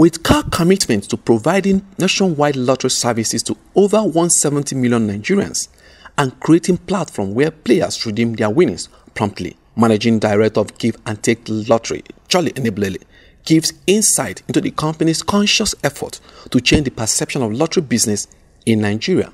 With CAR commitment to providing nationwide lottery services to over 170 million Nigerians and creating platform where players redeem their winnings promptly, Managing Director of Give and Take Lottery, Charlie Eneblele, gives insight into the company's conscious effort to change the perception of lottery business in Nigeria.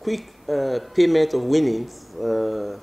Quick uh, payment of winnings uh,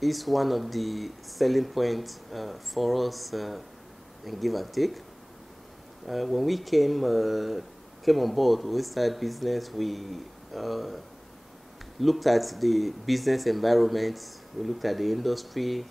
is one of the selling points uh, for us uh, in Give and Take. Uh, when we came uh, came on board, we started business. We looked at the business environment. We looked at the industry.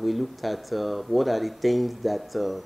we looked at what are the things that uh,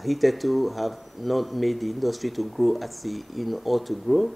hitherto have not made the industry to grow as it you to grow.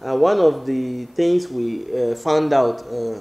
And one of the things we uh, found out uh,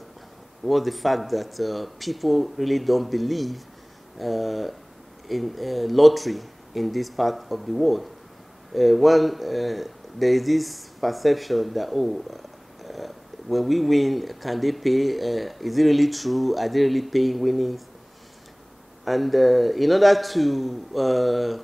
was the fact that uh, people really don't believe uh, in uh, lottery in this part of the world. one, there is this perception that, oh, when we win, can they pay? is it really true? Are they really paying winnings? And uh, in order to uh,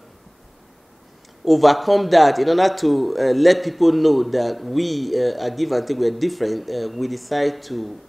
overcome that, in order to uh, let people know that we uh, at Give and Take we're different, uh, we decide to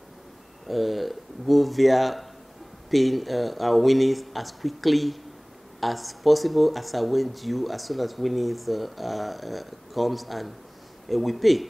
uh, go via paying uh, our winnings as quickly as possible as I went due, as soon as winnings uh, uh, comes and uh, we pay.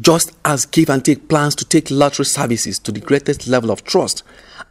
Just as Give and Take plans to take lottery services to the greatest level of trust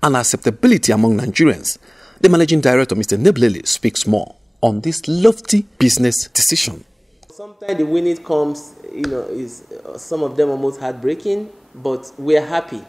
and acceptability among Nigerians, the managing director, Mr. Eneblele, speaks more on this lofty business decision. Sometimes the winning comes, you know, is uh, some of them almost heartbreaking, but we are happy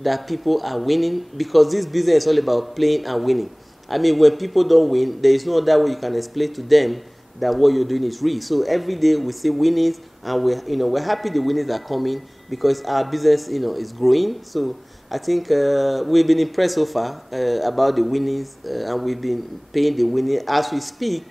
that people are winning because this business is all about playing and winning. I mean, when people don't win, there is no other way you can explain to them that what you're doing is real. So every day we see winnings, and we, you know, we're happy the winnings are coming because our business, you know, is growing. So I think uh, we've been impressed so far uh, about the winnings, uh, and we've been paying the winning as we speak.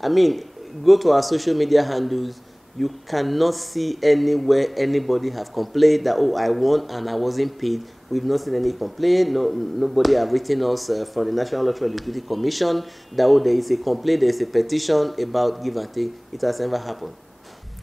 I mean, go to our social media handles. You cannot see anywhere anybody have complained that oh I won and I wasn't paid. We've not seen any complaint. No, nobody have written us uh, from the National Lottery Liquidity Commission that oh there is a complaint, there is a petition about give and take. It has never happened.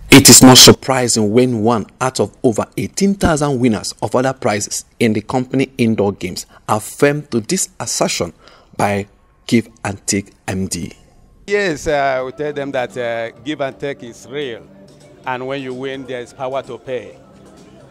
It is not surprising when one out of over 18,000 winners of other prizes in the company indoor games affirmed to this assertion by Give and Take MD. Yes, uh, we tell them that uh, give and take is real, and when you win, there is power to pay.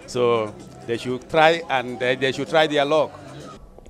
So they should try and uh, they should try their luck.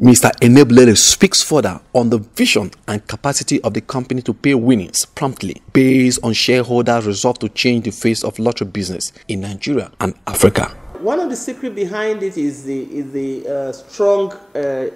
Mr. Eneblele speaks further on the vision and capacity of the company to pay winnings promptly based on shareholders' resolve to change the face of lottery business in Nigeria and Africa. One of the secrets behind it is the, is the uh, strong uh,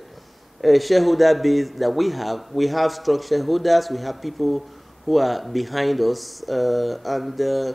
uh, shareholder base that we have. We have strong shareholders, we have people who are behind us, uh, and uh,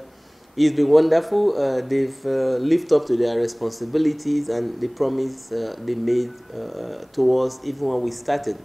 it's been wonderful. Uh, they've uh, lived up to their responsibilities and the promise uh, they made uh, to us even when we started.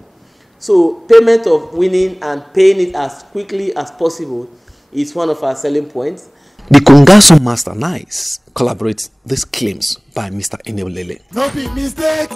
So payment of winning and paying it as quickly as possible is one of our selling points. The Kungaso Master Nice collaborates these claims by Mr. Eneblele. No be mistake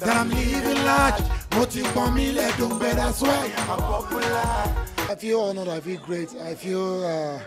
that I'm living large. I feel honored, I feel great, I feel uh,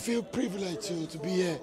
I feel privileged to, to be here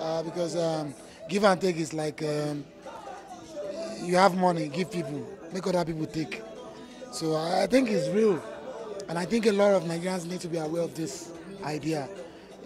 uh, because um, give and take is like um, you have money, give people, make other people take. So I think it's real. And I think a lot of Nigerians need to be aware of this idea.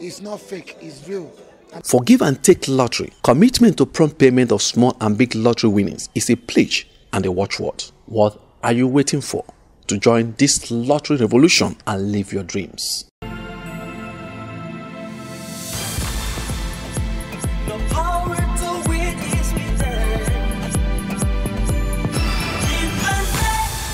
It's not fake, it's real. For Give and Take Lottery, commitment to prompt payment of small and big lottery winnings is a pledge and a watchword. What are you waiting for to join this lottery revolution and live your dreams?